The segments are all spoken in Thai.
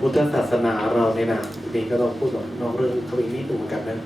พุทธศาสนาเราเนี่ยนะนี่ก็ต้องพูดแบบนอกเรื่องเขาอีกนิดหนึ่งเหมือนกันนะ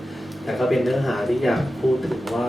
แต่ก็เป็นเนื้อหาที่อยากพูดถึงว่า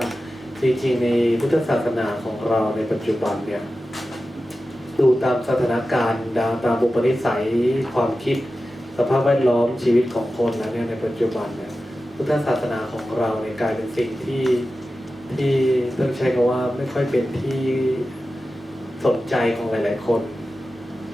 จริงๆในพุทธศาสนาของเราในปัจจุบันเนี่ยดูตามสถานการณ์ดาวตามบุปนิสัยความคิด สภาพแวดล้อมชีวิตของคนแล้วเนี่ยในปัจจุบันเนี่ยพุทธศาสนาของเราเนี่ยกลายเป็นสิ่งที่ที่ต้องใช้คำว่าไม่ค่อยเป็นที่สนใจของหลาย ๆ คน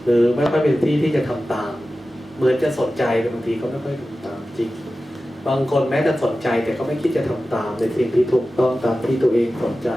หรือไม่ค่อยเป็นที่ที่จะทำตาม เหมือนจะสนใจแต่บางทีก็ไม่ค่อยทำตามจริง บางคนแม้จะสนใจแต่ก็ไม่คิดจะทำตามในสิ่งที่ถูกต้องตามที่ตัวเองสนใจ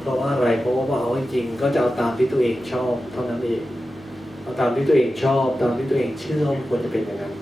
เพราะว่าอะไรเพราะว่าเอาจริงก็จะเอาตามที่ตัวเองชอบเท่านั้นเองเอาตามที่ตัวเองชอบ ตามที่ตัวเองเชื่อว่าควรจะเป็นอย่างนั้น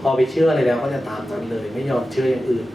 พอไปเชื่ออะไรแล้วก็จะตามนั้นเลย ไม่ยอมเชื่ออย่างอื่น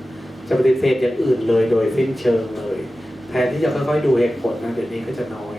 จะปฏิเสธอย่างอื่นเลยโดยสิ้นเชิงเลย แทนที่จะค่อยๆดูเหตุผลนะเดี๋ยวนี้ก็จะน้อย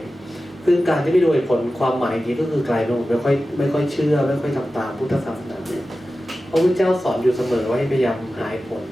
ซึ่งการที่ไม่ดูเหตุผลความหมายนี้ก็คือกลายเป็นไม่ค่อยไม่ค่อยเชื่อ ไม่ค่อยทำตามพุทธศาสนาเนี่ยพระพุทธเจ้าสอนอยู่เสมอว่าให้พยายามหาเหตุผล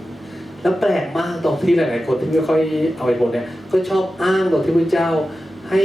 แล้วแปลกมากตรงที่หลาย ๆ คนที่ไม่ค่อยเอาเหตุผลเนี่ยก็ชอบอ้างตรงที่พระเจ้าให้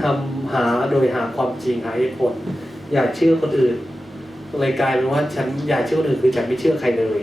ทำหาโดยหาความจริงหาเหตุผล อย่าเชื่อคนอื่นเลยกลายเป็นว่าฉันอยากเชื่อคนอื่นคือฉันไม่เชื่อใครเลย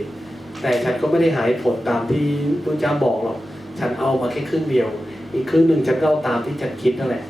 แต่ฉันก็ไม่ได้หาเหตุผลตามที่พระเจ้าบอกหรอกฉันเอามาแค่ครึ่งเดียว อีกครึ่งหนึ่งฉันก็เอาตามที่ฉันคิดนั่นแหละ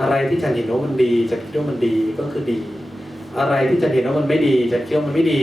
อะไรที่ฉันเห็นว่ามันดีฉันคิดว่ามันดีก็คือดี อะไรที่ฉันเห็นว่ามันไม่ดีฉันคิดว่ามันไม่ดี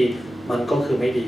มันก็คือไม่ดี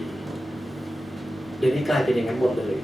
เดี๋ยวนี้กลายเป็นอย่างนั้นหมดเลย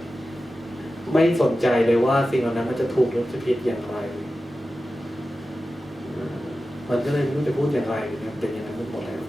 ไม่สนใจเลยว่าสิ่งเหล่านั้นมันจะถูกหรือจะผิดอย่างไร มันก็เลยไม่รู้จะพูดอย่างไรเนี่ยเป็นอย่างนั้นหมดแล้ว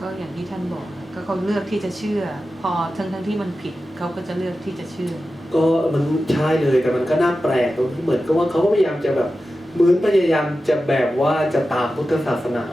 ก็อย่างที่ท่านบอกค่ะก็เขาเลือกที่จะเชื่อ พอทั้งทั้งที่มันผิดเขาก็จะเลือกที่จะเชื่อ ก็มันใช่เลยแต่มันก็น่าแปลกตรงที่เหมือนกับว่าเขาก็พยายามจะแบบ เหมือนพยายามจะแบบว่าจะตามพุทธศาสนา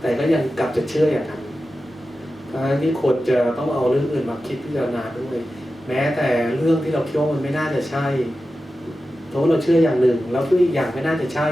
แต่ก็ยังกลับจะเชื่ออย่างนั้นทั้งที่คนจะต้องเอาเรื่องอื่นมาคิดพิจารณาด้วย แม้แต่เรื่องที่เราคิดว่ามันไม่น่าจะใช่เพราะว่าเราเชื่ออย่างหนึ่ง แล้วก็อีกอย่างไม่น่าจะใช่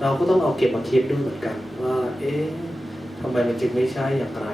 เราก็ต้องเอาเก็บมาคิดด้วยเหมือนกัน ว่า เอ๊ะทำไมมันจึงไม่ใช่อย่างไร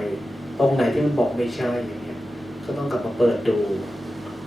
ตรงไหนที่มันบอกไม่ใช่อย่างเงี้ย ก็ต้องกลับมาเปิดดู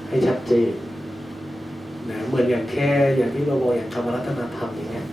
ให้ชัดเจนนะเหมือนอย่างแค่อย่างที่เราบอกอย่างคำรัตนธรรมอย่างเงี้ย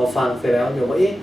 อฟังเสร็จแล้วโยมว่าเอ๊ะ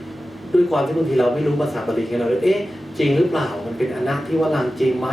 ด้วยความที่บางทีเราไม่รู้ภาษาบาลีกันเราเลยเอ๊ะจริงหรือเปล่ามันเป็นอนัตที่ว่าลังจริงไหม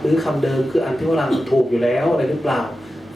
หรือคำเดิมคืออันที่ว่าลังมันถูกอยู่แล้วอะไรหรือเปล่า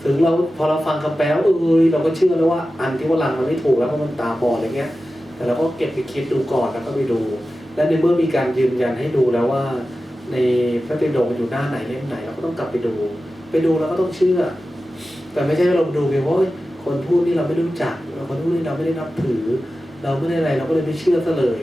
ถึงเราพอเราฟังคำแปลแล้วเอยเราก็เชื่อแล้วว่าอันที่ว่าลังมันไม่ถูกแล้วเพราะมันตาบอดอะไรเงี้ย แต่เราก็เก็บไปคิดดูก่อนแล้วก็ไปดู และในเมื่อมีการยืนยันให้ดูแล้วว่า ในพระไตรปิฎกมันอยู่หน้าไหนเล่มไหนเราก็ต้องกลับไปดู ไปดูแล้วก็ต้องเชื่อ แต่ไม่ใช่ว่าเราดูเพียงว่าคนพูดนี่เราไม่รู้จักเราคนพูดนี่เราไม่ได้นับถือ เราไม่ได้อะไรเราก็เลยไม่เชื่อซะเลย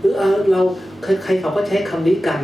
หรือเอาเราใครๆเขาก็ใช้คำนี้กัน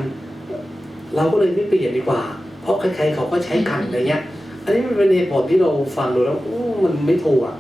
เราก็เลยไม่เปลี่ยนดีกว่า เพราะใครๆเขาก็ใช้กันอะไรเงี้ย อันนี้มันเป็นเหตุผลที่เราฟังดูแล้วอู้มันไม่ถูกอะ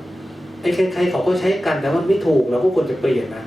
ไอ้ใครๆเขาก็ใช้กันแต่มันไม่ถูกเราก็ควรจะเปลี่ยนนะ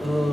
เออ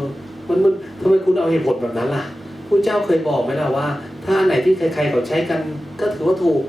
มันมันทำไมคุณเอาเหตุผลแบบนั้นล่ะผู้เจ้าเคยบอกไหมล่ะว่า ถ้าอันไหนที่ใครๆเขาใช้กัน ก็ถือว่าถูก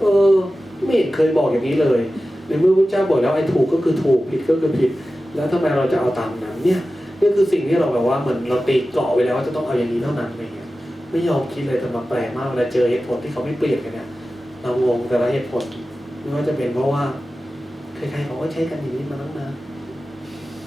เออ ไม่เห็นเคยบอกอย่างนี้เลยในเมื่อพระเจ้าบอกแล้วไอ้ถูกก็คือถูกผิดก็คือผิด แล้วทำไมเราจะเอาตามนั้นเนี่ยนี่คือสิ่งที่เราแบบว่าเหมือนเราตีเกราะไว้แล้วว่าจะต้องเอาอย่างนี้เท่านั้นอะไรเงี้ยไม่ยอมคิดเลยแต่มาแปลกมากเวลาเจอเหตุผลที่เขาไม่เปลี่ยนกันเนี่ยเรางงแต่ละเหตุผลไม่ว่าจะเป็นเพราะว่าใครๆเขาก็ใช้กันอย่างนี้มาตั้งนาน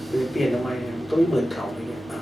เลยเปลี่ยนทำไมอะมันก็ไม่เหมือนเขาอะไรเงี้ยอะ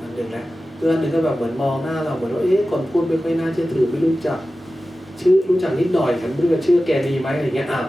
อันหนึ่งแล้วเพื่อนหนึ่งก็แบบเหมือนมองหน้าเราเหมือนว่าเอ๊ะคนพูดไม่ค่อยน่าเชื่อถือไม่รู้จัก ชื่อรู้จักนิดหน่อยฉันไม่รู้จะเชื่อแกดีไหมอะไรเงี้ยอะ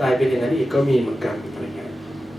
กลายเป็นอย่างนั้นอีกก็มีเหมือนกันอะไรเงี้ย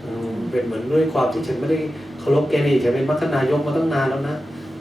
อืม เป็นเหมือนด้วยความที่ฉันไม่ได้เคารพแกนี่ฉันเป็นมรรคนายกมาตั้งนานแล้วนะ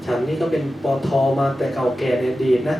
ฉันนี่ก็เป็นปอทอมาแต่เก่าแก่ในอดีตนะ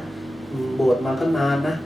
บวชมาก็นานนะ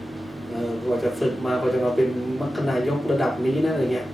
กว่าจะฝึกมากว่าจะมาเป็นมรรคนายกระดับนี้นะอะไรเงี้ย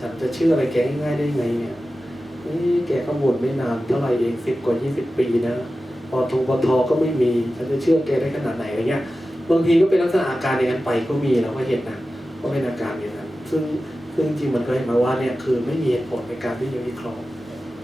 ฉันจะเชื่ออะไรแกง่ายๆได้ไงเนี่ยนี่แกก็บวชไม่นานเท่าไหร่เองสิบกว่ายี่สิบปีนะปอทงปอทอก็ไม่มีฉันจะเชื่อแกได้ขนาดไหนอะไรเงี้ยบางทีก็เป็นลักษณะอาการอย่างนั้นไปก็มีเราก็เห็นนะก็เป็นอาการอย่างนั้นซึ่ง ซึ่งจริงๆมันก็เห็นมาว่าเนี่ยคือไม่มีเหตุผลในการที่จะวิเคราะห์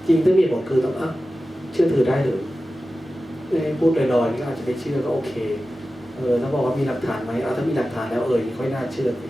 จริงถ้ามีเหตุผลคือต้องอะเชื่อถือได้เลยเอ้ยพูดลอยๆนี่ก็อาจจะไม่เชื่อก็โอเคเออถ้าบอกว่ามีหลักฐานไหมเอาถ้ามีหลักฐานแล้วเออนี่ค่อยน่าเชื่อสิ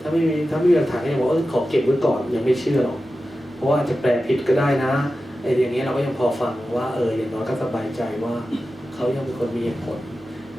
ถ้าไม่มีถ้าไม่มีหลักฐานก็ยังบอกเออขอเก็บไว้ก่อนยังไม่เชื่อหรอกเพราะว่าอาจจะแปลผิดก็ได้นะไอ้อย่างเงี้เราก็ยังพอฟังว่าเอออย่างน้อยก็สบายใจว่าเขายังเป็นคนมีเหตุผล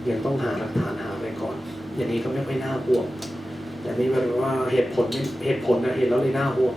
ยังต้องหาหลักฐานหาไปก่อน อย่างนี้ก็ไม่ค่อยน่าห่ว อย่างนี้แบบว่าเหตุผลไม่เหตุผลนะเห็นแล้วเลยน่าห่วง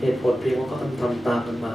เหตุผลเพียงว่าก็ทำทำตามกันมา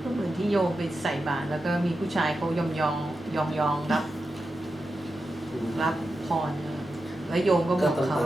ก็เหมือนที่โยมไปใส่บาตรแล้วก็มีผู้ชายเขายอมยองยองยองรับรับพรแล้วโยมก็บอกเขา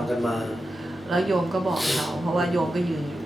แล้วโยมก็บอกเขาเพราะว่าโยมก็ยืนอยู่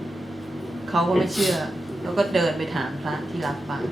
เขาก็ไม่เชื่อ แล้วก็เดินไปถามพระที่รับบาตร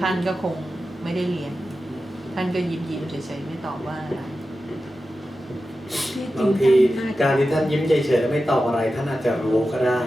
ท่านก็คงไม่ได้เรียน ท่านก็ยิ้มยิ้มเฉยๆไม่ตอบว่าอะไร บางงทีท่านน่าจะการที่ท่านยิ้มเฉยๆแล้วไม่ตอบอะไร ท่านอาจจะรู้ก็ได้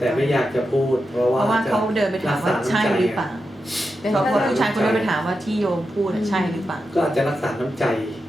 แต่ไม่อยากจะพูด เพราะเพว่าราะว่าจะเขาเดินไปถามว่ารักษใช่น้ำหรือเปล่าแต่เพราะถ้าว่าผู้ชายคนนั้นไปถามว่าที่โยมพูดอะใช่หรือเปล่าก็อาจจะรักษาน้ำใจ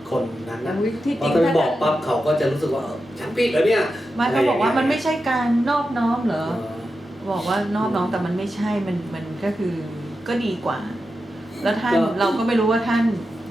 คนนั้นนะที่พจอริงท่านท่านบอกปั๊บเขาก็จะรู้สึกว่าเออฉันผิดแล้วเนี่ยมันก็บอกว่ามันไม่ใช่การนอบน้อมเหรอเออบอกว่านอบน้อมแต่มันไม่ใช่มันมันก็คือก็ดีกว่า แล้วท่านเราก็ไม่รู้ว่าท่าน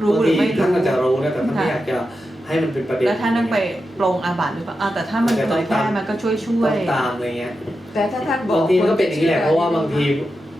รู้หรือไม่บางทีท่านรู้อาจจะรู้นะแต่ท่านไม่ค่ะอยากจะ ให้มันเป็นประเด็นแล้วท่านต้องไปปรงอาบัติหรือเปล่าอ่าแต่ถ้ามันมันจะเผต้องยแพร่ตามมันก็ช่วยช่วต้อยงตามอะไรเงี้ยแต่ถ้าท่านบอกบางทีมันก็เป็นอย่างนี้แหละเพราะว่าบางที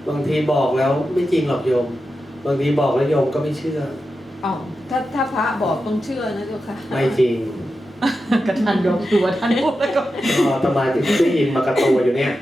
บางทีบอกแล้วไม่จริงหรอกโยม บางทีบอกแล้วโยมก็ไม่เชื่ออ๋อถ้าถ้าพระบอกต้องเชื่อนะเจ้าค่ะไม่จริงกระทันโยมตัวท่านพูดแล้วก็ก็อาตมาที่ได้ยินมากระตูอยู่เนี่ย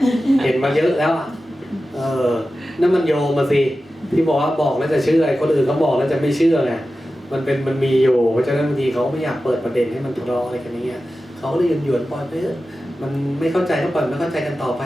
เห็นมาเยอะแล้วอะเออนั่นมันโยมมาสิที่บอกว่าบอกแล้วจะเชื่อไอ้คนอื่นเขาบอกแล้วจะไม่เชื่อไง มันเป็นมันมีอยู่เพราะฉะนั้นบางทีเขาไม่อยากเปิดประเด็นให้มันทะเลาะอะไรกันนี้ยเขาก็เลยหยวนๆปล่อยไปมันไม่เข้าใจก็ปล่อยไม่เข้าใจกันต่อไป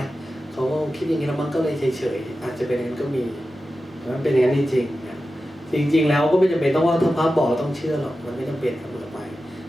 เขาก็คิดอย่างนี้แล้วมันก็เลยเฉยๆอาจจะเป็นอย่างนั้นก็มีมันเป็นอย่างนั้นจริงๆจริง ๆ แล้วก็ไม่จำเป็นต้องว่าถ้าพระบอกต้องเชื่อหรอกมันไม่จำเป็นเสมอไป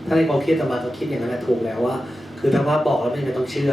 ถ้าในความคิดอาตมาก็คิดอย่างนั้นแหละถูกแล้วว่า คือถ้าพระบอกแล้วไม่จำเป็นต้องเชื่อ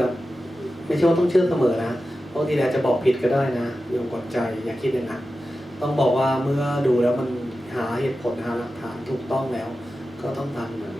ไม่ใช่ว่าต้องเชื่อเสมอนะบางทีอาจจะบอกผิดก็ได้นะโยมกดใจอย่าคิดอย่างนั้นต้องบอกว่าเมื่อดูแล้วมัน หาเหตุผลหาหลักฐานถูกต้องแล้ว ก็ต้องทำนั้น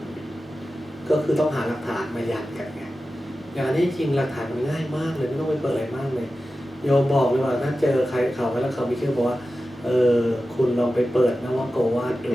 ก็คือต้องหาหลักฐานมายันกันไงอย่างนี้จริงหลักฐานมันง่ายมากเลยไม่ต้องไปเปิดอะไรมากเลย โยมบอกเลยว่าถ้าเจอใครเขาแล้วเขาไม่เชื่อบอกว่า เออคุณลองไปเปิดนวโกวาดดู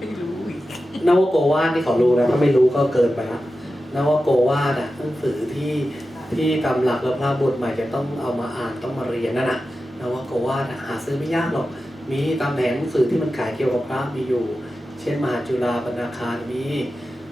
ไม่รู้อีกนวโกวาดที่เขารู้นะถ้าไม่รู้ก็เกินไปละนวโกวาดอะหนังสือที่ที่ตำหลักแล้วพระบทใหม่จะต้องเอามาอ่านต้องมาเรียนนั่นน่ะนวโกวาดอะหาซื้อไม่ยากหรอก มีตามแผงหนังสือที่มันขายเกี่ยวกับพระมีอยู่ เช่นมหาจุฬาบรรณาคารมี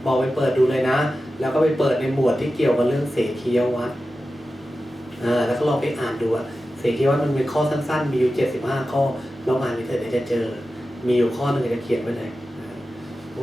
บอกไปเปิดดูเลยนะ แล้วก็ไปเปิดในหมวดที่เกี่ยวกับเรื่องเสขียวัตรอ่าแล้วก็ลองไปอ่านดูอะเสขียวัตรมันเป็นข้อสั้นๆ มีอยู่เจ็ดสิบห้าข้อลองอ่านไปเถอะเดี๋ยวจะเจอ มีอยู่ข้อหนึ่งจะเขียนไว้เลย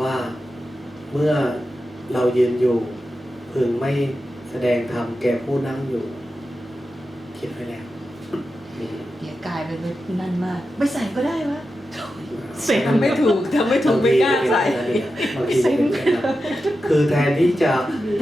ว่าเมื่อเรายืนอยู่พึงไม่แสดงธรรมแก่ผู้นั่งอยู่ คิดไว้แล้ว กลายเป็นนั่นมาก ไม่ใส่ก็ได้วะเสร็จทำไม่ถูกทำไม่ถูกไม่กล้าใส่บางทีเป็นอย่างนั้นนะคือแทนที่จะ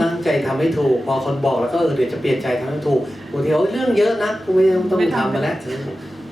ตั้งใจทำให้ถูก พอคนบอกแล้วก็เออเดี๋ยวจะเปลี่ยนใจทำให้ถูกบางทีเอาเรื่องเยอะนะกูไม่ต้องทำมาแล้วเออ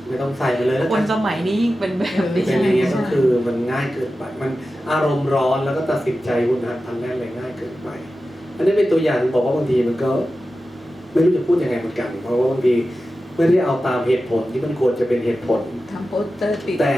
ไม่ต้องใส่ไปเลยแล้วคกันนสมัยนี้ยิ่งเป็นแบบเป็นี้นอย่างนี้ยก็คือมันง่ายเกินไป มันอารมณ์ร้อนแล้วก็ตัดสินใจหุนหันพลันแล่นอะไรง่ายเกินไป อันนี้เป็นตัวอย่างที่บอกว่าบางทีมันก็ ไม่รู้จะพูดยังไงเหมือนกัน เพราะว่าบางที ไม่ได้เอาตามเหตุผลที่มันควรจะเป็นเหตุผลทำโปสเตอร์ติดแต่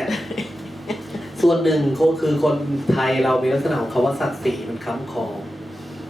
ส่วนหนึ่งก็คือคนไทยเรามีลักษณะของคำว่าศักดิ์ศรีมันค้ำคอ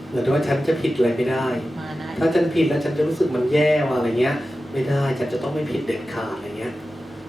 เหมือนว่าฉันจะผิดอะไรไม่ได้ มานะถ้าฉันผิดแล้วฉันจะรู้สึกมันแย่ว่าอะไรเงี้ย ไม่ได้ฉันจะต้องไม่ผิดเด็ดขาดอะไรเงี้ย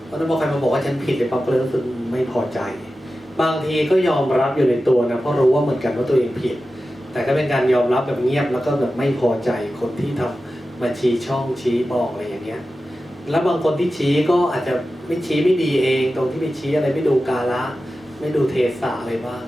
เพราะฉะนั้นพอใครมาบอกว่าฉันผิดเลยปั๊บก็เลยรู้สึกไม่พอใจ บางทีก็ยอมรับอยู่ในตัวนะเพราะรู้ว่าเหมือนกันว่าตัวเองผิด แต่ก็เป็นการยอมรับแบบเงียบแล้วก็แบบไม่พอใจคนที่ทำมาชี้ช่องชี้บอกอะไรอย่างเงี้ย แล้วบางคนที่ชี้ก็อาจจะไม่ชี้ไม่ดีเอง ตรงที่ไปชี้อะไรไม่ดูกาละไม่ดูเทศะอะไรบ้าง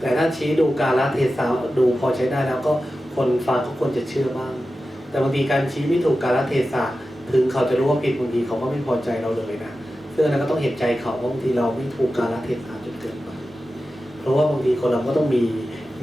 แต่ถ้าชี้ดูกาละเทศะดูพอใช้ได้แล้วก็คนฟังเขาควรจะเชื่อบ้าง แต่บางทีการชี้ไม่ถูกกาละเทศะถึงเขาจะรู้ว่าผิดบางทีเขาก็ไม่พอใจเราเลยนะซึ่งอันนั้นก็ต้องเห็นใจเขาบางทีเราไม่ถูกกาละเทศะจนเกินไปเพราะว่าบางทีคนเราก็ต้องมี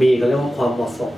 มีก็เรียกว่าความเหมาะสม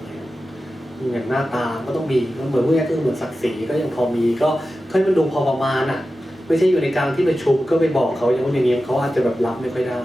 อย่างหน้าตาก็ต้องมีเหมือนเมื่อกี้ก็เหมือนศักดิ์ศรีก็ยังพอมีก็ค่อยมันดูพอประมาณอะ ไม่ใช่อยู่ในกลางที่ประชุมก็ไปบอกเขาอย่างนู้นอย่างนี้เขาอาจจะแบบรับไม่ค่อยได้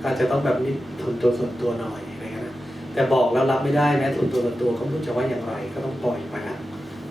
ก็อาจจะต้องแบบนี้ทนตัวส่วนตัวหน่อยอะไรเงี้ยนะแต่บอกแล้วรับไม่ได้แม้ส่วนตัวส่วนตัวก็ไม่รู้จะว่าอย่างไรก็ต้องปล่อยไปอะ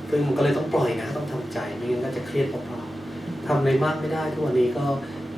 ซึ่งมันก็เลยต้องปล่อยนะต้องทำใจไม่งั้นก็จะเครียดเปล่าๆทำอะไรมากไม่ได้ทุกวันนี้ก็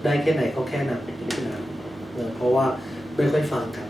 ได้แค่ไหนก็แค่นั้นนะเออเพราะว่าไม่ค่อยฟังกัน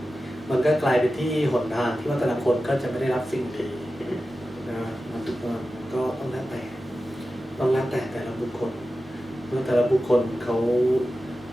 มันก็กลายเป็นที่หนทางที่ว่าแต่ละคนก็จะไม่ได้รับสิ่งดีนะมันก็ก็ต้องแล้วแต่ต้องแล้วแต่แต่ละบุคคลเมื่อแต่ละบุคคลเขา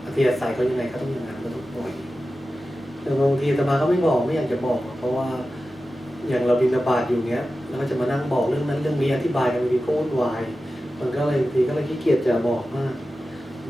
อัธยาศัยเขายังไงก็ต้องอย่างนั้นก็ต้องปล่อยแต่บางทีอาตมาก็ไม่บอกไม่อยากจะบอก เพราะว่าอย่างเราบินบาตอยู่เนี้ยเราก็จะมานั่งบอกเรื่องนั้นเรื่องนี้อธิบายกันบางทีก็วุ่นวายมันก็เลยบางทีก็เลยขี้เกียจจะบอกมาก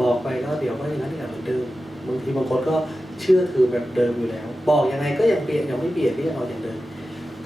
บอกไปก็เดี๋ยวก็อย่างนั้นอย่างเหมือนเดิมบางทีบางคนก็ เชื่อถือแบบเดิมอยู่แล้ว บอกยังไงก็ยังเปลี่ยนยังไม่เปลี่ยนนี่ยังเอาอย่างเดิม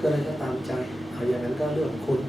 ก็เลยก็ตามใจเอาอย่างนั้นก็เรื่องของคุณ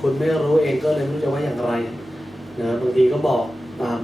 คุณไม่รู้เองก็เลยไม่รู้จะว่าอย่างไรนะบางทีก็บอกตาม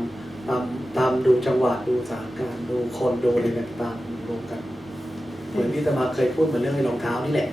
ตามตามดูจังหวะดูสถานการณ์ดูคนดูอะไรต่างๆรวมกัน เหมือนที่ตมาเคยพูดเหมือนเรื่องไอ้รองเท้านี่แหละ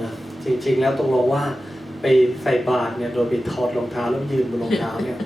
นะจริง ๆ แล้วตรงลงว่าไปใส่บาตรเนี่ยโดยไปถอดรองเท้าแล้วยืนบนรองเท้าเนี่ย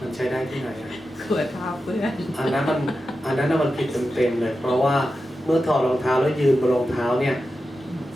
มันใช้ได้ที่ไหนอะ ขวดเท้าเพื่อนอันนั้นมันอันนั้นน่ะมันผิดเต็มๆเลย เพราะว่าเมื่อถอดรองเท้าแล้วยืนบนรองเท้าเนี่ย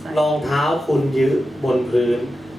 ใส่รองเท้าคุณยืนบนพื้น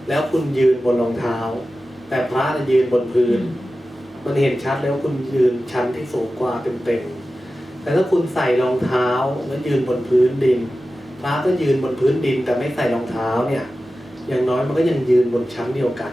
แล้วคุณยืนบนรองเท้า แต่พระน่ะยืนบนพื้น มันเห็นชัดแล้วาคุณยืนชั้นที่สูงกว่าเต็มๆแต่ถ้าคุณใส่รองเท้าแล้วยืนบนพื้นดิน พระก็ยืนบนพื้นดินแต่ไม่ใส่รองเท้าเนี่ย อย่างน้อยมันก็ยังยืนบนชั้นเดียวกัน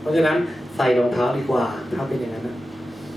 เพราะฉะนั้นใส่รองเท้าดีกว่า ถ้าเป็นอย่างนั้นนะ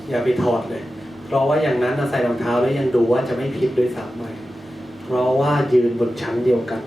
อย่าไปถอดเลย เพราะว่าอย่างนั้นใส่รองเท้าแล้วยังดูว่าจะไม่ผิดด้วยซ้ำไปเพราะว่ายืนบนชั้นเดียวกัน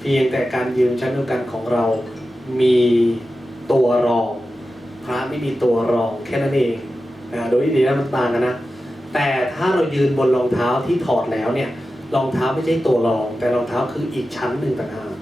เพียงแต่การยืนชั้นเดียวกันของเรา มีตัวรอง พระไม่มีตัวรองแค่นั้นเองนะโดยที่ดีแล้วมันต่างกันนะ แต่ถ้าเรายืนบนรองเท้าที่ถอดแล้วเนี่ยรองเท้าไม่ใช่ตัวรอง แต่รองเท้าคืออีกชั้นหนึ่งต่างหาก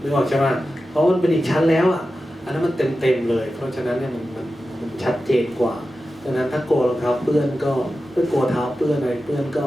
นึกออกใช่ไหม เพราะมันเป็นอีกชั้นแล้วอะอันนั้นมันเต็มเต็มๆเลย เพราะฉะนั้นเนี่ยมันมันมันชัดเจนกว่าดังนั้นถ้ากลัวรองเท้าเปื้อนก็เพื่อกลัวเท้าเปื้อนอะไรเปื้อนก็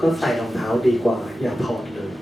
ก็ใส่รองเท้าดีกว่า อย่าถอดเลย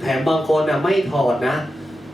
แถมบางคนอะไม่ถอดนะ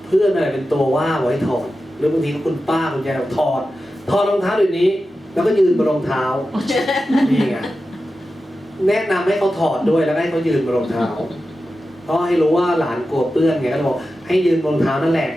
เพื่อนอะไรเป็นตัวว่าไว้ถอด หรือบางทีคุณป้าคุณยายบอกถอด ถอดรองเท้าเดี๋ยวนี้ แล้วก็ยืนบนรองเท้านี่ไงแนะนำให้เขาถอดด้วยแล้วก็ให้เขายืนบนรองเท้า เพราะให้รู้ว่าหลานกลัวเปื้อนไงก็เลยบอกให้ยืนบนเท้านั่นแหละ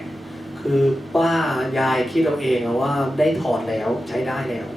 คือป้ายายคิดเอาเองอะว่าได้ถอดแล้วใช้ได้แล้ว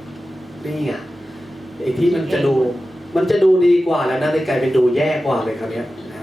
นี่ไงไอ้ที่มันจะดู มันจะดูดีกว่าแล้วนะเลยกลายเป็นดูแย่กว่าเลยคราวเนี้ยนะ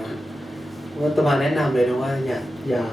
ว่าตมาแนะนำเลยนะว่า อย่าอย่า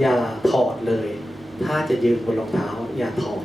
อย่าถอดเลย ถ้าจะยืนบนรองเท้า อย่าถอด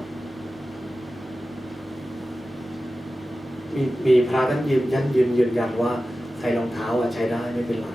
มีมีพระท่านยืนยันยืนยืนยันว่าใส่รองเท้าอะใช้ได้ไม่เป็นไร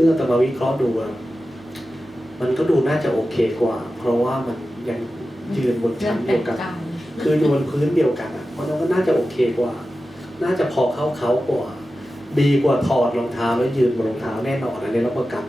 ซึ่งอาตมาวิเคราะห์ดูอะมันก็ดูน่าจะโอเคกว่า เพราะว่ามันยังยืนบนชั้นเดียวกัน คืออยู่บนพื้นเดียวกันอะมันก็น่าจะโอเคกว่า น่าจะพอเข้าเขากว่า ดีกว่าถอดรองเท้าแล้วยืนบนรองเท้าแน่นอนอันนี้รับประกัน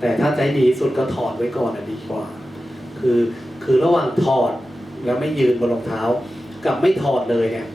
แต่ถ้าใจดีที่สุดก็ถอดไว้ก่อนอะดีกว่า คือคือระหว่างถอดแล้วไม่ยืนบนรองเท้า กับไม่ถอดเลยเนี่ย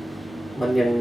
มันยัง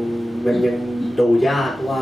มันยังดูยากว่า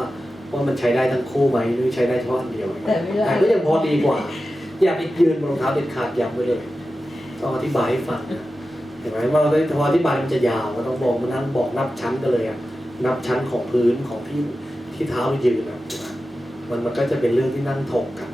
ว่ามันใช้ได้ทั้งคู่ไหมหรือใช้ได้เฉพาะอันเดียวแต่เวลาแต่ก็ยังพอดีกว่า อย่าไปยืนบนรองเท้าเด็ดขาดย้ำไว้เลยต้องอธิบายให้ฟังนะเห็นไหมว่าเราพออธิบายมันจะยาวก็ต้องบอกมานั่งบอกนับชั้นกันเลยอะนับชั้นของพื้นของที่ที่เท้าเรายืนนะมันมันก็จะเป็นเรื่องที่นั่งถกกัน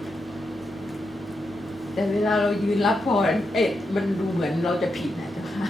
แต่เวลาเรายืนรับพรเอ๊ะมันดูเหมือนเราจะผิดนะเจ้าค่ะ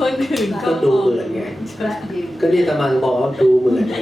คนอื่นก็ดูเหมือนไงก็เนี่ยตะมันบอกว่าดูเหมือนไง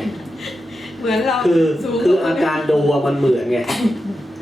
เหมือนเราคือสูงคืออาการดูอะมันเหมือนไง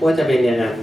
ว่าจะเป็นอย่างนั้น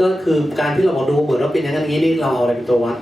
ก็คือการที่เราบอกดูเหมือนว่าเป็นอย่างนั้นอย่างนี้นี่เราเอาอะไรเป็นตัววัด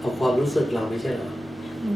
เอาความรู้สึกเราไม่ใช่เหรอ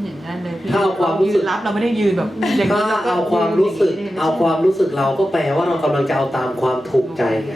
อย่างนั้นเลยพี่ถ้าเอาความรู้สึกยืนรับเราไม่ได้ยืนแบบอย่างถ้านี้เราก็เอาความรู้สึกยืนย่งนี้เอาความรู้สึกเราก็แปลว่าเรากำลังจะเอาตามความถูกใจไง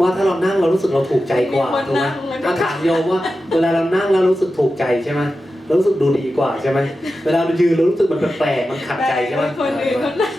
ว่าถ้าเรานั่งเรารู้สึกเราถูกใจกว่ามีคนถูกไหมนั่งแล้วอาถามโยมว่าเวลาเรานั่งแล้วรู้สึกถูกใจใช่ไหม เรารู้สึกดูดีกว่าใช่ไหมเวลาเรายืนเรารู้สึกมันแปลกๆมันขัดใจใช่ไหมแต่คนอื่นเขานั่ง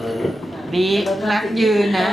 เออดีรักยืนนะ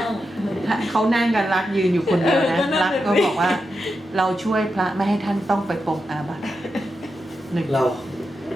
เขานั่งกันรักยืนอยู่คนเดียวนะเออก็นั่นรักน่ะก็สิบอกว่า เราช่วยพระไม่ให้ท่านต้องไปปรงอาบัติหนึ่งเรา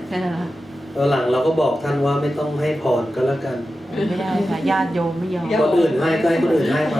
แค่นั้นละตอนหลังเราก็บอกท่านว่าไม่ต้องให้พรก็แล้วกันไม่ได้ค่ะญาติโยมไม่ยอมคนอื่นให้ก็ให้คนอื่นให้ไป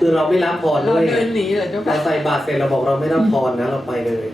คือเราไม่รับพรเราด้วยไงเดินหนีเหรอเจ้าเราค่ะใส่บาตรเสร็จเราบอกเราไม่รับพรนะเราไปเลย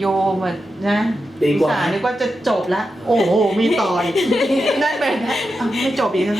โยมอะนะดีกว่า อุตส่ห์นึกว่าจะจบละโอ้โห มีต่อยได้ไปนะอ้าวไม่จบอีกแล้ว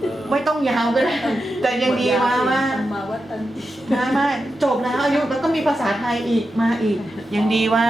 เออไม่ต้องยาวก็ได้แต่ยังดีมาว่ามาวัดตันติไม่ไม่จบแล้วอายุแล้วก็มีภาษาไทยอีกมาอีก ยังดีว่า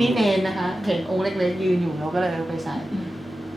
นี่เนนนะคะเห็นองค์เล็กๆยืนอยู่เราก็เลยเอาไปใส่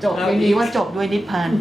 จบยังดีว่าจบด้วยนิพพาน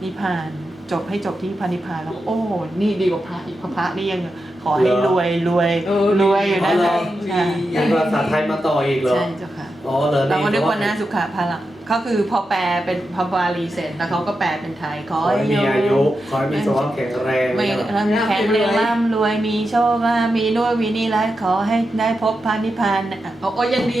นิพพาน จบให้จบที่พระนิพพานแล้วก็โอ้ นี่ดีกว่าพระอีกเพราะพระนี่ยังเขา อให้รวยรวยเออรวยอยู่นั่นแหละอ๋อเหรอใช่มีภาษาไทยมาต่ออีกเหรอใช่เจ้าค่ะอ๋อเหรอเราก็นึกเพว่านาสุขะพลังก็คือพอแปลเป็นพอบาลีเสร็จแล้วเขาก็แปลเป็นไทยขขออให้ให้มีอายุโยขอให้มีสุขภาพแข็งแรงไม่นะครับแข็งแรงร่ำรวยมีโชคลาภมีนู่นมีนี่แล้วขอให้ได้พบพระนิพพานนะโอ้ยังดี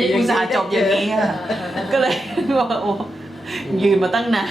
ที่อุตส่าห์จบอย่างนี้ค่ะก็เลยบอกว่าโอ้ยืนมาตั้งนาน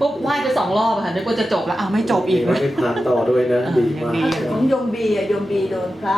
ปุ๊บไหว้ไปสองรอบอะค่ะนึกว่าจะจบแล้วอ้าวไม่จบอีก ไม่ผ่านต่อด้วยนะอ่าดีมากยังดีของโยมบีอะโยมบีโดนพระ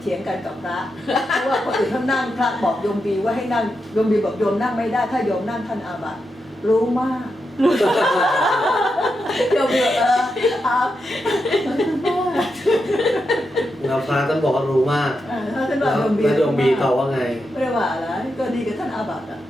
เถียงกันกับพระเพราะว่าคนอื่นเขานั่งพระบอกโยมบีว่าให้นั่งโยมบีบอกโยมนั่งไม่ได้ถ้าโยมนั่งท่านอาบัติรู้มากโยมบีบอกเออเอาเราพระท่านบอกว่ารู้มากเออถ้าท่านบอแล้กวโยมบีแล้วโยมบีตอบว่าไงไม่ได้ว่าอะไรก็ดีกับท่านอาบัติอะ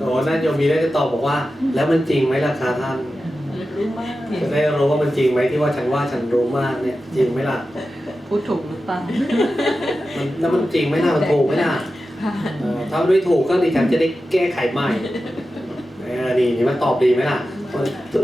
โอ้นั่นโยมบีได้จะตอบบอกว่า แล้วมันจริงไหมล่ะคะท่านรู้มากจะได้รู้ว่ามันจริงไหมที่ว่าฉันว่าฉันรู้มากเนี่ยจริงไหมล่ะพูดถูกหรือเปล่ามันแล้วมันจริงไหมล่ะมันถูกไหมล่ะเออถ้าไม่ถูกก็ดิฉันจะได้แก้ไขใหม่เออนี่นี่มันตอบดีไหมล่ะ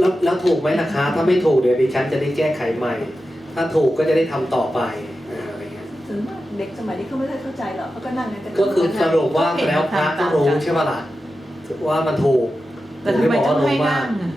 แล้วแล้วถูกไหมล่ะคะ ถ้าไม่ถูกเดี๋ยวดิฉันจะได้แก้ไขใหม่ ถ้าถูกก็จะได้ทำต่อไปเอออะไรเงี้ยส่วนมากเด็กสมัยนี้เขาไม่ได้เข้าใจหรอกเขาก็นั่งกันก็คือสรุปว่าแล้วพระก็รู้ใช่ป่ะล่ะ ว่ามันถูกแต่ทำไมถึต้องด้ให้บอกว่านั่งอะ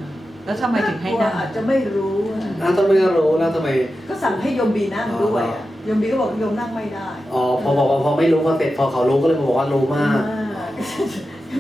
แล้วทำไมถึงให้กลัวนั่ง อาจจะไม่รู้อะอ้าวทำไมก็รู้แล้วทำไม ก็สั่งให้โยมบีนั่งด้วยอะโยมบีก็บอกโยมนั่งไม่ได้อ๋อพอบอกว่าพอไม่รู้พอเสร็จพอเขารู้ก็เลยมาบอกว่ารู้มาก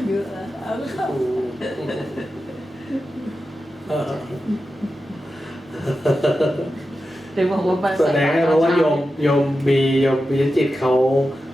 เยอะนะเอาเข้าอืมเออเดี๋ยวบอกว่าภาษาแสดงให้รู้ว่าโยมโยมมีโยมมีจิตเขา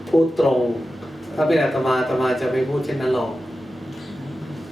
พูดตรง ถ้าเป็นอาตมาอาตมาจะไม่พูดเช่นนั้นหรอก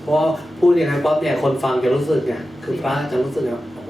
เพราะพูดอย่างนั้นป๊อปเนี่ยคนฟังจะรู้สึกไงคือพระจะรู้สึกว่าโอ้โห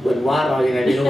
เหมือนว่าเรายังไงไม่รู้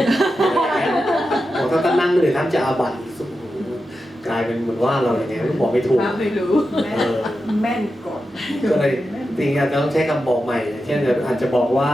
โอ้ถ้าท่านนั่งเลยท่านจะอาบัติกลายเป็นเหมือนว่าเราอย่างไงไม่บอกไม่ถูกพระไม่รู้แม่เออแม่นกดก็เลยจริงๆอาจจะต้องใช้คำบอกใหม่นะเช่นอาจจะบอกว่า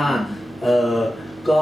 เออก็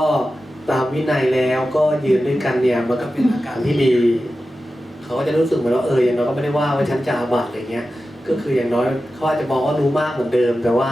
ตามวินัยแล้วก็ยืนด้วยกันเนี่ยมันก็เป็นอาการที่ดี เขาก็จะรู้สึกเหมือนว่าเอออย่างน้อยก็ไม่ได้ว่าว่าฉันจะอาบัติอะไรเงี้ย ก็คืออย่างน้อยเขาอาจจะมองว่ารู้มากเหมือนเดิม แต่ว่า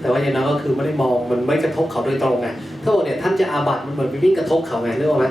แต่ว่าอย่างน้อยก็คือไม่ได้มองมันไม่กระทบเขาโดยตรงไงถ้าบอกเนี่ยท่านจะอาบัติมันเหมือนไปวิ่งกระทบเขาไงนึกออกไหม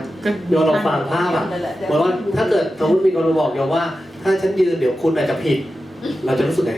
โยนลองฟังภาพอะนั่นแหละเหมือนว่าถ้าเกิดสมมติมีคนมาบอกโยมว่า ถ้าฉันยืนเดี๋ยวคุณอาจจะผิด เราจะรู้สึกไง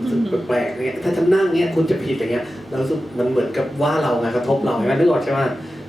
รู้สึกแปลกๆเนี่ยถ้าฉันนั่งเนี่ยคุณจะผิดอย่างเงี้ยเรารู้สึกมันเหมือนกับว่าเราไงกระทบเราใช่ไหมนึกออกใช่ไหม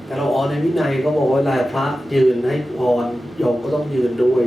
แต่เราอ๋อในวินัยก็บอกว่าเวลาพระยืนให้พรโยมก็ต้องยืนด้วย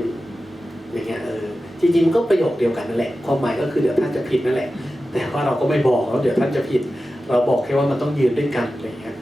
อย่างเงี้ยเออ จริงๆมันก็ประโยคเดียวกันนั่นแหละความหมายก็คือเดี๋ยวท่านจะผิดนั่นแหละ แต่ว่าเราก็ไม่บอกแล้วเดี๋ยวท่านจะผิด เราบอกแค่ว่ามันต้องยืนด้วยกันอะไรเงี้ย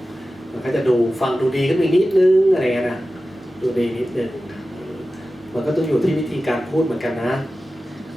มันก็จะดูฟังดูดีขึ้นอีกนิดนึงอะไรเงี้ยนะดูดีนิดนึงเออมันก็ต้องอยู่ที่วิธีการพูดเหมือนกันนะ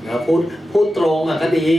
แล้วพูดพูดตรงอะก็ดี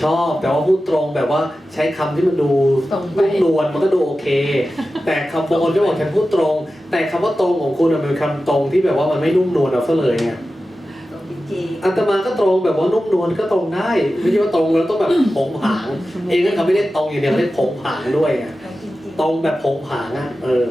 ชอบแต่ว่าพูดตรงแบบว่าใช้คำที่มันดูตรงไปนุ่มนวลมันก็ดูโอเค แต่คำบางคนจะบอกฉันพูดตรง แต่คำว่าตรงของคุณอะมันเป็นคำตรงที่แบบว่ามันไม่นุ่มนวลเอาซะเลยไงต รงจริงอาตมาก็ตรงแบบว่านุ่มนวลก็ตรงได้ ไม่ใช่ว่าตรงแล้วต้องแบบผมผาง เองก็เขาไม่ได้ตรงอย่างเดียวเขาได้ผมผางด้วยไงๆตรงจริงตรงแบบผมผางอะ เออ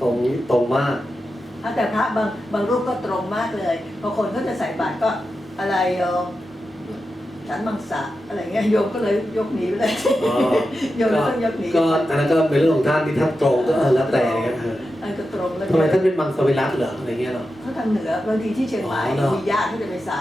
ตรงนี้ตรงมากๆอะแต่พระบางบางรูปก็ตรงมากเลยบางคนเขาจะใส่บาตรก็อะไรโยม ฉันมังสะอะไรเงี้ยโยมก็เลยยกหนีไปเลยอ๋อโยมเลยต้องยกหนีก็อันนั้นก็เป็นเรื่องของท่านที่ท่านตรงก็เออแล้วแต่เนี่ยเอออันก็ตรงแล้วทำไมท่านเป็นมังสวิรัตเหรออะไรเงี้ยเหรอเขาทางเหนือบางทีที่เชียงใหม่อ๋อเหรอมีญาติที่จะไปใส่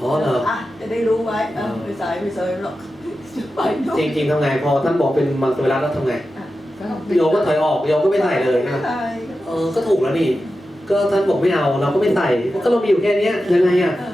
อ๋อเหรออะจะได้รู้ไว้เอออ๋อไปใส่ไม่ใส่หรอกไปเนอะจริงๆทำไงพอท่านบอกเป็นมังสวิรัตแล้วทำไงก็โยมก็ถอยออกโยมก็ไม่ใส่เลยนะใส่เออก็ถูกแล้วนี่ก็ท่านบอกไม่เอาเราก็ไม่ใส่ก็เรามีอยู่แค่เนี้ยยังไงอะเออ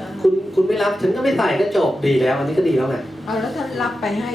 คุณคุณไม่รับฉันก็ไม่ใส่ก็จบดีแล้วอันนี้ก็ดีแล้วไงเอาแล้วท่านรับไปให้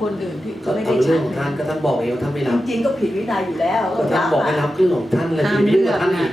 คนอื่นที่ก็ไม่เอาได้เรื่ใช้องของท่านก็ท่านบอกเองว่าท่านไม่รับจริงๆก็ผิดวินัยอยู่แล้วก็ท่านบอกให้รับเรื่องของท่านเลยอย่าไปยุ่งกับท่านอีก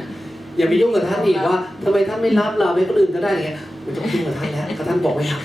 อย่าไปยุ่งกับท่านอีกว่าทำไมท่านไม่รับเราให้คนอื่นก็ได้อย่างเงี้ยไม่ต้องยุ่งกับท่านแล้วก็ท่านบอกไม่รับ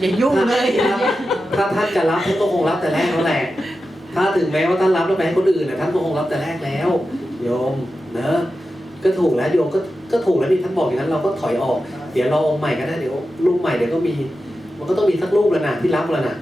อย่ายุ่งเลย ถ้าท่านจะรับท่านก็คงรับแต่แรกแล้วแหละ ถ้าถึงแม้ว่าท่านรับแล้วไปให้คนอื่นน่ะท่านก็คงรับแต่แรกแล้ว โยมเนอะ ก็ถูกแล้วโยมก็ก็ถูกแล้วนี่ท่านบอกอย่างนั้นเราก็ถอยออก เดี๋ยวรอองค์ใหม่ก็ได้เดี๋ยวรูปใหม่เดี๋ยวก็มี มันก็ต้องมีสักรูปแล้วนะที่รับแล้วนะ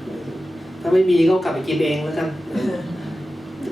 ถ้าไม่มีก็กลับไปกินเองแล้วกัน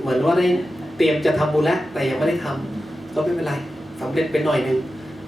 เหมือนว่าได้เตรียมจะทำบุญแล้วแต่ยังไม่ได้ทำก็ไม่เป็นไรสำเร็จไปหน่อยหนึง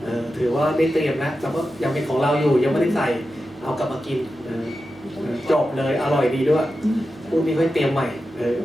เออถือว่าได้เตรียมแล้วแต่ว่ายังเป็นของเราอยู่ยังไม่ได้ใส่เอากลับมากินเออเออจบเลยอร่อยดีด้วยพรุ่งนี้ค่อยเตรียมใหม่เออ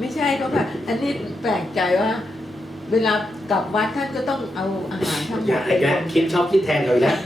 ไม่ใช่ก็แบบอันนี้แปลกใจว่า เวลากลับวัดท่านก็ต้องเอาอาหารทั้งหมอย่าดไอ้แกคิดชอบคิดแทนเขาอีกแล้ว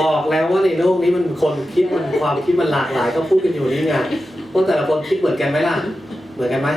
บอกแล้วว่าในโลกนี้มันคนคิดมันความคิดมันหลากหลายก็พูดกันอยู่นี่ไงว่าแต่ละคนคิดเหมือนกันไหมล่ะ เหมือนกันไหม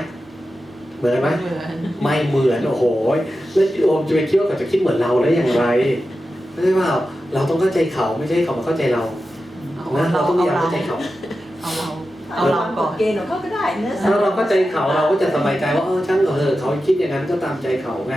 เหมือนกันไหม เหมือนไม่เหมือนโอ้โหแล้วโอมจะไปคิดว่าเขาจะคิดเหมือนเราได้อย่างไรไม่ใช่ว่าเราต้องเข้าใจเขาไม่ใช่เขามาเข้าใจเราเอานะเราเราต้องพเอายายามเราเข้าใจเขา เอาเรา เอาเอาเราเราก่อนเกณฑ์ของเขาก็ได้เนื้อสัตถ้าว์เราเข้าใจเขาเราก็จะสบายใจว่าเออช่างเขาเถอะเขาคิดอย่างนั้นก็ตามใจเขาไง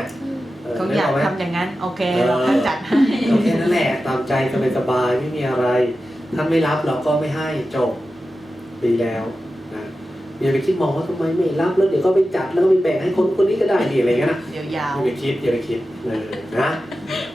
เขาอยากนึกไหมทำอย่างนั้น โอเคเออเราก็จัดให้ก็แค่นั้นแหละตามใจสบายๆไม่มีอะไรท่านไม่รับเราก็ไม่ให้จบดีแล้วนะอย่าไปคิดมองว่าทำไมไม่รับแล้วเดี๋ยวก็ไปจัดแล้วก็ไปแบ่งให้คนคนนี้ก็ได้ดีอะไรเงี้ยนะ เดี๋ยวยาวอย่าไปคิดอย่าไปคิดเออนะ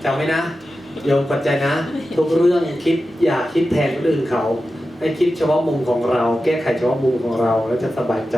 จำไว้นะโยมปัจจัยนะ ทุกเรื่องคิดอย่าคิดแทนคนอื่นเขา ให้คิดเฉพาะมุมของเรา แก้ไขเฉพาะมุมของเราแล้วจะสบายใจ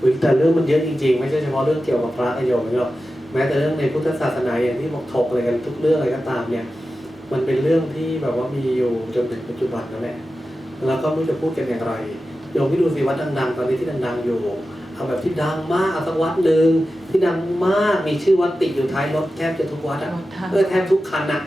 อุ๊ยแต่เรื่องมันเยอะจริงๆ ไม่ใช่เฉพาะเรื่องเกี่ยวกับพระกับโยมนี่หรอกแม้แต่เรื่องในพุทธศาสนาอย่างที่บอกถกอะไรกันทุกเรื่องอะไรก็ตามเนี่ย มันเป็นเรื่องที่แบบว่ามีอยู่จนถึงปัจจุบันนั่นแหละแล้วก็ไม่รู้จะพูดกันอย่างไรโยมที่ดูสิวัดดังๆตอนนี้ที่ดังๆอยู่เอาแบบที่ดังมากเอาสักวัดหนึ่งที่ดังมากมีชื่อวัดติดอยู่ท้ายรถแทบจะทุกวัดอะรถท่านเออแทบทุกคันอะ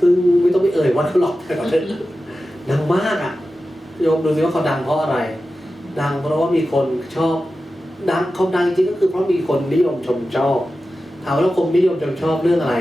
ซึ่งไม่ต้องไปเอ่ยวัดเขาหรอกแต่ก็เถอะดังมากอะโยมดูสิว่าเขาดังเพราะอะไร ดังเพราะว่ามีคนชอบดังเขาดังจริงก็คือเพราะมีคนนิยมชมชอบถามว่าคนนิยมชมชอบเรื่องอะไร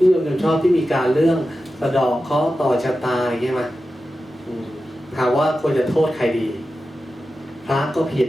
นิยมชมชอบที่มีการเรื่องสะดอกเคราะห์ต่อชะตาอย่างเงี้ยไหมถามว่าควรจะโทษใครดีพระก็ผิด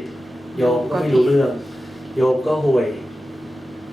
โยมก็ไม่รู้เรื่อง โยมก็ห่วย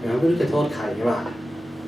นะไม่รู้จะโทษใครใช่ปะ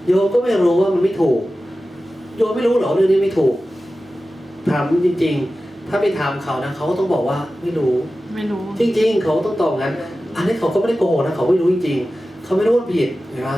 โยมก็ไม่รู้ว่ามันไม่ถูก โยมไม่รู้เหรอเรื่องนี้ไม่ถูกถามจริง ๆ ถ้าไปถามเขานะเขาก็ต้องบอกว่าไม่รู้ ไม่รู้ จริง ๆ เขาต้องตอบงั้น อันนี้เขาก็ไม่ได้โกหกนะเขาไม่รู้จริงๆเขาไม่รู้ว่าผิดเห็นไหม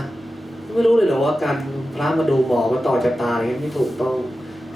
ไม่รู้เลยเหรอว่าการพระมาดูหมอมาต่อชะตาอะไรเงี้ยไม่ถูกต้อง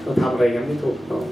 เราทำอะไรเงี้ยไม่ถูกต้อง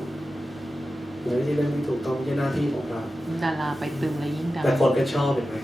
ไม่ใช่เรื่องไม่ถูกต้องไม่ใช่หน้าที่ของเราดาราไปตึมแล้วยิ่งดังแต่คนก็ชอบเห็นไหม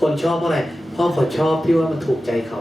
คนชอบเพราะอะไรเพราะเขาชอบที่ว่ามันถูกใจเขา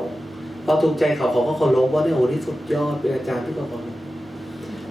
พอถูกใจเขาเขาก็เคารพว่าเนี่ยโอ้ที่สุดยอดเป็นอาจารย์ที่เขาเคารพ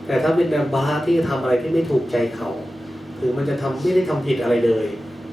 แต่ถ้าเป็นแบบบาที่ทำอะไรที่ไม่ถูกใจเขาถึงมันจะทำไม่ได้ทำผิดอะไรเลย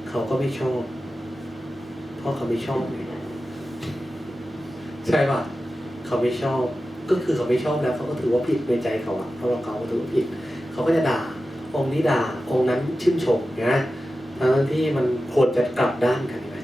เขาก็ไม่ชอบ เพราะเขาไม่ชอบไงใช่ป่ะเขาไม่ชอบ ก็คือเขาไม่ชอบแล้วเขาก็ถือว่าผิดในใจเขาอะเพราะว่าเขาถือว่าผิด เขาก็จะด่า องค์นี้ด่า องค์นั้นชื่นชมนะทั้งที่มันควรจะกลับด้านกันไหม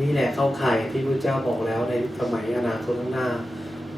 นี่แหละเข้าข่ายที่พระเจ้าบอกแล้วในสมัยอนาคตข้างหน้า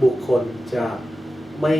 บุคคลจะไม่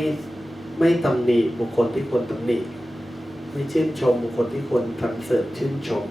ไม่ตำหนิบุคคลที่ควรตำหนิ ไม่ชื่นชมบุคคลที่ควรสรรเสริญชื่นชม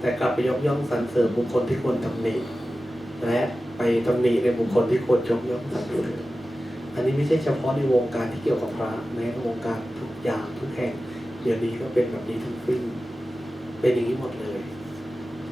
แต่กลับไปยกย่องสรรเสริญบุคคลที่ควรตำหนิ และไปตำหนิในบุคคลที่ควรยกย่องสรรเสริญอันนี้ไม่ใช่เฉพาะในวงการที่เกี่ยวกับพระในวงการทุกอย่างทุกแห่งเดี๋ยวนี้ก็เป็นแบบนี้ทั้งสิ้นเป็นอย่างนี้หมดเลย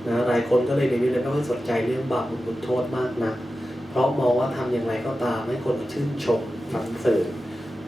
นะหลายคนก็เลยเดี๋ยวนี้เลยไม่ค่อยสนใจเรื่องบาปบุญโทษมากนะเพราะมองว่าทำอย่างไรก็ตามให้คนชื่นชมสรรเสริญ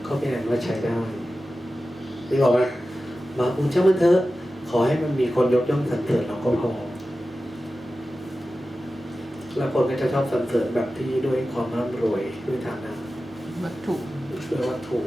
ก็เป็นอันว่าใช้ได้นี่บอกไหมบาปบุญช่างมันเถอะขอให้มันมีคนยกย่องสรรเสริญเราก็พอแล้วคนก็จะชอบสรรเสริญแบบที่ด้วยความร่ำรวยด้วยฐานะวัตถุด้วยวัตถุ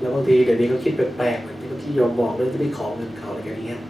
แล้วบางทีเดี๋ยวนี้ก็คิดแปลกๆเหมือนที่ที่โยมบอกเรื่องที่ไปขอเงินเขาอะไรกันอย่างเงี้ย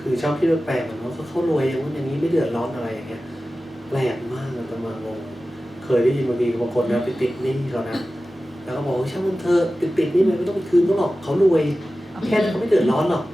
คือชอบคิดแปลกๆเหมือนว่าเขาเขารวยอย่างนู้นอย่างนี้ไม่เดือดร้อนอะไรอย่างเงี้ยแปลกมากเลยตมางงเคยได้ยินบางทีบางคนนะไปติดหนี้เขานะ แล้วก็บอกว่าช่างมันเถอะติดติดๆหนี่มันไม่ต้องไปคืนเขาหรอกเขารวย แค่นั้นเขาไม่เดือดร้อนหรอก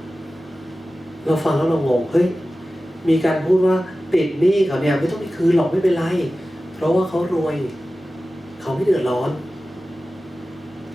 เราฟังแล้วเรางงเฮ้ยมีการพูดว่าติดหนี้เขาเนี่ย ไม่ต้องไปคืนหรอกไม่เป็นไร เพราะว่าเขารวย เขาไม่เดือดร้อน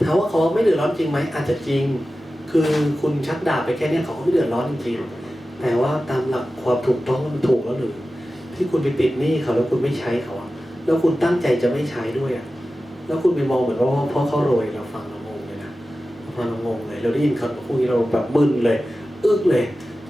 ถามว่าเขาไม่เดือดร้อนจริงไหมอาจจะจริง คือคุณชักดาบไปแค่เนี้ยเขาก็ไม่เดือดร้อนจริงๆแต่ว่าตามหลักความถูกต้องมันถูกแล้วหรือที่คุณไปติดหนี้เขาแล้วคุณไม่ใช้เขาอะแล้วคุณตั้งใจจะไม่ใช้ด้วยอะ แล้วคุณไปมองเหมือนว่าเพราะเขารวยเราฟังเรางงเลยนะเราฟังเรางงเลยเราได้ยินคำพูดนี้เราแบบมึนเลยอึ้งเลย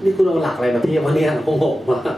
นี่คุณเอาหลักอะไรมาเทียบวะเนี่ยเรางงมาก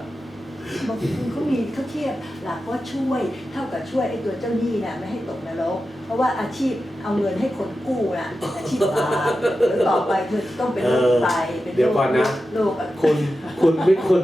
บางคนเขามีเขาเทียบหลักว่าช่วยเท่ากับช่วยไอ้ตัวเจ้าหนี้น่ะไม่ให้ตกนรก เพราะว่าอาชีพเอาเงินให้คนกู้น่ะอาชีพบาปหรือต่อไปเธอจะต้องเป็นโรคไตเป็นเดี๋ยวก่อนนะโรคอะไรคุณคุณไม่ควร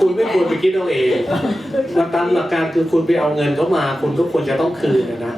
คุณไม่ควรไปคิดเอาเองมาตามหลักการคือคุณไปเอาเงินเขามา คุณก็ควรจะต้องคืนนะนะ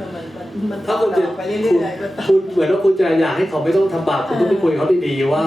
มันมันมันถ้าคุณจะต่อไปเรื่คุณอยๆก็ต่อคุณเหมือนว่าคุณจะอยากให้เขาไม่ต้องทำบาปคุณต้องไปคุยกับเขาดีๆว่า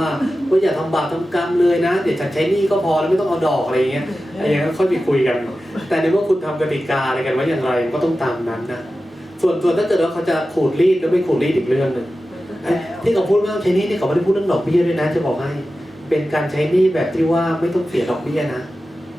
ว่าอย่าทำบาปทำกรรมเลยนะ เดี๋ยวฉันใช้หนี้ก็พอแล้วไม่ต้องเอาดอกอะไรอย่างเงี้ยไอ้อย่างนั้นค่อยไปคุยกัน แต่ในเมื่อคุณทำกติกาอะไรกันไว้อย่างไรก็ต้องตามนั้นนะส่วนส่วนถ้าเกิดว่าเขาจะขูดรีดแล้วไม่ขูดรีดอีกเรื่องหนึ่งไอ้ที่เขาพูดว่าใช้หนี้นี่เขาไม่ได้พูดเรื่องดอกเบี้ยด้วยนะ จะบอกให้ เป็นการใช้หนี้แบบที่ว่าไม่ต้องเสียดอกเบี้ยนะ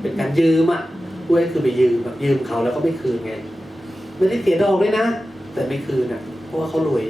เป็นการยืมอะด้วยคือไปยืมแบบยืมเขาแล้วก็ไม่คืนไงไม่ได้เสียดอกด้วยนะ แต่ไม่คืนอะเพราะว่าเขารวย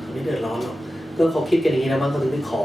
เขาไม่เดือดร้อนหรอกก็เขาคิดกันอย่างนี้นะมั้งเขาถึงไม่ขอ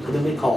เขาถึงไม่ขอ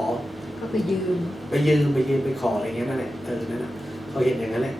ก็ไปยืม ไปยืมไปยืมไปขออะไรเงี้ยนั่นแหละเออนั่นแหละเขาเห็นอย่างนั้นแหละ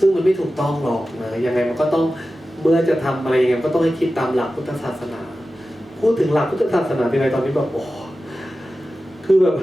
ซึ่งมันไม่ถูกต้องหรอกนะยังไงมันก็ต้องเมื่อจะทำอะไรยังไงมันก็ต้องให้คิดตามหลักพุทธศาสนา พูดถึงหลักพุทธศาสนาทีไรตอนนี้แบบโอ้คือแบบ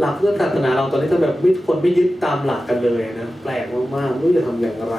หลักพุทธศาสนาเราตอนนี้จะแบบไม่คนไม่ยึดตามหลักกันเลยนะแปลกมากๆไม่รู้จะทำอย่างไร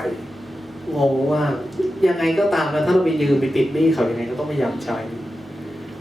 งงว่ายังไงก็ตามนะถ้าเราไปยืมไปติดหนี้เขายังไงก็ต้องพยายามใช้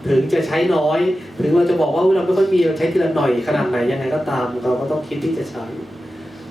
ถึงจะใช้น้อย ถึงเราจะบอกว่าเราไม่ค่อยมีเราใช้ทีละหน่อยขนาดไหนยังไงก็ตาม เราก็ต้องคิดที่จะใช้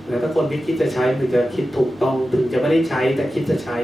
แต่ถ้าคนที่คิดจะใช้ถึงจะคิดถูกต้องถึงจะไม่ได้ใช้แต่คิดจะใช้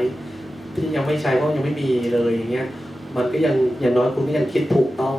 ที่ยังไม่ใช้เพราะยังไม่มีเลยอย่างเงี้ยมันก็ยังอย่างน้อยคุณก็ยังคิดถูกต้อง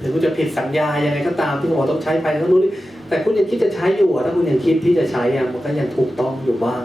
ถึงคุณจะผิดสัญญายังไงก็ตามที่บอกต้องใช้ไปแล้วนู้นี่แต่คุณยังคิดจะใช้อยู่อะถ้าคุณยังคิดที่จะใช้อะมันก็ยังถูกต้องอยู่บ้าง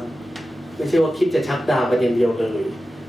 ไม่ใช่ว่าคิดจะชักดาบไปอย่างเดียวเลย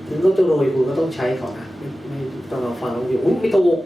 ถึงเขาจะรวยคุณก็ต้องใช้เขานะไม่ไม่ต้องมาฟังแล้วอยู่อุ๊ยไม่ถูก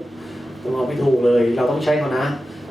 ต้องมาไม่ถูกเลย เราต้องใช้เขานะ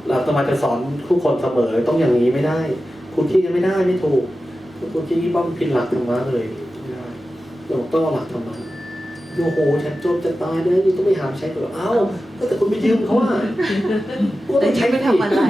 เราต้องมาจะสอนทุกคนเสมอต้องอย่างนี้ไม่ได้ คุณคิดยังไม่ได้ไม่ถูกคุณคิดที่บ้องผิดหลักธรรมะเลยไม่ได้เราต้องเอาหลักธรรมะโอ้โหฉันจนจะตายเลยนี่ต้องไปหามใช้ก่อนเอ้าก็แต่คุณไปยืมเขาอะก็แต่ต้องใช้ใช้ไม่ไม่ทำทำอะไร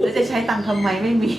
แล้วจะใช้ตังค์ทำไมไม่มี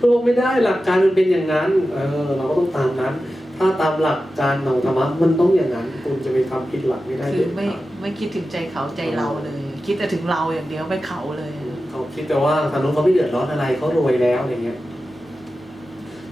โลกไม่ได้หลักการมันเป็นอย่างนั้นเออเราก็ต้องตามนั้น ถ้าตามหลักการของธรรมะมันต้องอย่างนั้นคุณจะไปทำผิดหลักไม่ได้คืเด็อดไม่ขาดไม่คิดถึงใจเขาใจเราเลย คิดแต่ถึงเราอย่างเดียวไม่เขาเลยเขาคิดแต่ว่าทางนู้นเขาไม่เดือดร้อนอะไรเขารวยแล้วอะไรเงี้ย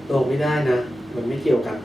โลกไม่ได้นะมันไม่เกี่ยวกัน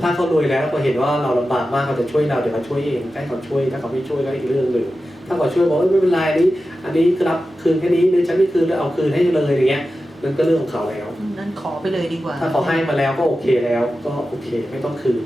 ถ้าเขารวยแล้วพอเห็นว่าเราลำบากมากเขาจะช่วยเราเดี๋ยวเขาช่วยเองให้เขาช่วยถ้าเขาไม่ช่วยก็อีกเรื่องหนึ่งถ้าเขาช่วยบอกว่าไม่เป็นไรนี่อันนี้รับคืนแค่นี้หรือฉันไม่คืนแล้วเอาคืนให้เลยอย่างเงี้ยนั่นก็เรื่องของเขาแล้ว นั่นขอไปเลยดีกว่า ถ้าเขาให้มาแล้วก็โอเคแล้ว ก็โอเค ไม่ต้องคืน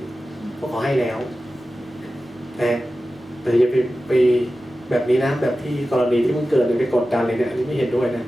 เพราะเขาให้แล้วแต่แต่อย่าไปไปแบบนี้นะ แบบที่กรณีที่มันเกิดเนี่ยไปกดดันเลยเนี่ยอันนี้ไม่เห็นด้วยนะ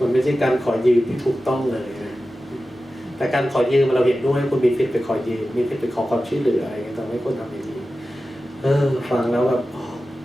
มันไม่ใช่การขอยืมที่ถูกต้องเลยนะแต่การขอยืมเราเห็นด้วยคุณมีสิทธิ์ไปขอยืมมีสิทธิ์ไปขอความช่วยเหลืออะไรเงี้ยแต่ไม่ควรทำอย่างนี้เออ ฟังแล้วแบบ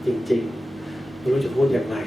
จริง ๆ ไม่รู้จะพูดอย่างไร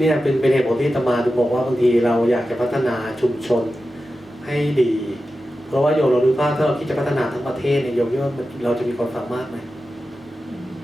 เนี่ยเป็นเป็นเหตุผลที่ตมาถึงบอกว่าบางทีเราอยากจะพัฒนาชุมชนให้ดี เพราะว่าโยมเราดูภาพถ้าเราคิดจะพัฒนาทั้งประเทศเนี่ยโยมคิดว่าเราจะมีความสามารถไหม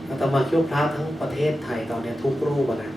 อาตมาคิดว่าพระทั้งประเทศไทยตอนเนี้ยทุกรูปนะ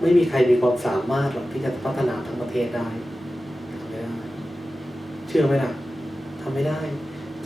ไม่มีใครมีความสามารถหรอกที่จะพัฒนาทั้งประเทศได้ทำไม่ได้ เชื่อไหมล่ะทำไม่ได้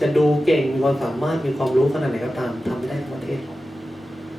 จะดูเก่งมีความสามารถมีความรู้ขนาดไหนก็ตามทำไม่ได้ทั้งประเทศ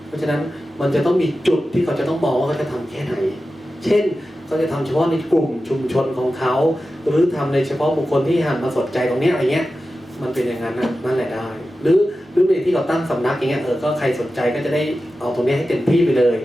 เพราะฉะนั้นมันจะต้องมีจุดที่เขาจะต้องมองว่าเขาจะทำแค่ไหน เช่นเขาจะทำเฉพาะในกลุ่มชุมชนของเขา หรือทำในเฉพาะบุคคลที่หันมาสนใจตรงเนี้ยอะไรเงี้ย มันเป็นอย่างนั้นนะนั่นแหละได้ หรือหรือเป็นที่เขาตั้งสำนักอย่างเงี้ยเออก็ใครสนใจก็จะได้เอาตรงเนี้ยให้เต็มที่ไปเลย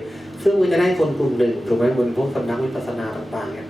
ซึ่งมันจะได้คนกลุ่มหนึ่งถูกไหมบนพวกสำนักวิปัสสนาต่างๆเนี่ย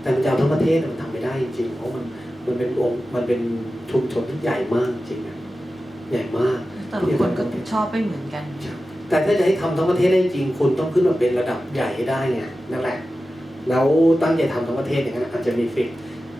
แต่มันจะเอาทั้งประเทศมันทำไม่ได้จริงๆเพราะมันมันเป็นองค์มันเป็นชุมชนที่ใหญ่มากจริงๆอะใหญ่มากแต่ละคนก็ชอบไม่เหมือนกัน แต่ถ้าจะให้ทำทั้งประเทศได้จริงคุณต้องขึ้นมาเป็นระดับใหญ่ให้ได้ไงนั่นแหละ แล้วตั้งใจทำทั้งประเทศอย่างนั้นอาจจะมีสิทธิ์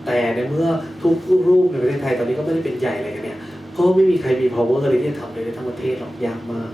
แต่ในเมื่อทุกรูปในประเทศไทยตอนนี้ก็ไม่ได้เป็นใหญ่อะไรกันเนี่ยก็ไม่มีใครมี power เลยที่จะทำเลยในทั้งประเทศหรอกยากมาก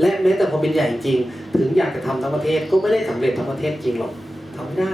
และแม้แต่พอเป็นใหญ่จริง ถึงอยากจะทำทั้งประเทศก็ไม่ได้สำเร็จทั้งประเทศจริงหรอกทำไม่ได้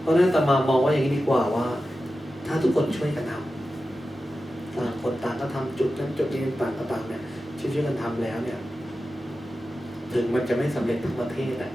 เพราะนั้นตมามองว่าอย่างนี้ดีกว่าว่า ถ้าทุกคนช่วยกันทำต่างคนต่างก็ทำจุดนั้นจุดนี้ต่างก็ต่างเนี่ยช่วยๆกันทำแล้วเนี่ย ถึงมันจะไม่สำเร็จทั้งประเทศอะ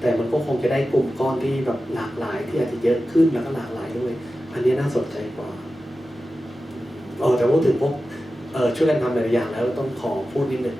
แต่มันก็คงจะได้กลุ่มก้อนที่แบบหลากหลายที่อาจจะเยอะขึ้นแล้วก็หลากหลายด้วย อันนี้น่าสนใจกว่าเออแต่พูดถึงพวกเออช่วยกันทำหลายอย่างแล้วต้องขอพูดนิดหนึ่ง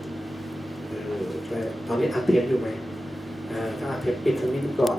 เออแต่ตอนนี้อัดเทปอยู่ไหมเออถ้าอัดเทปปิดสักนิดก่อน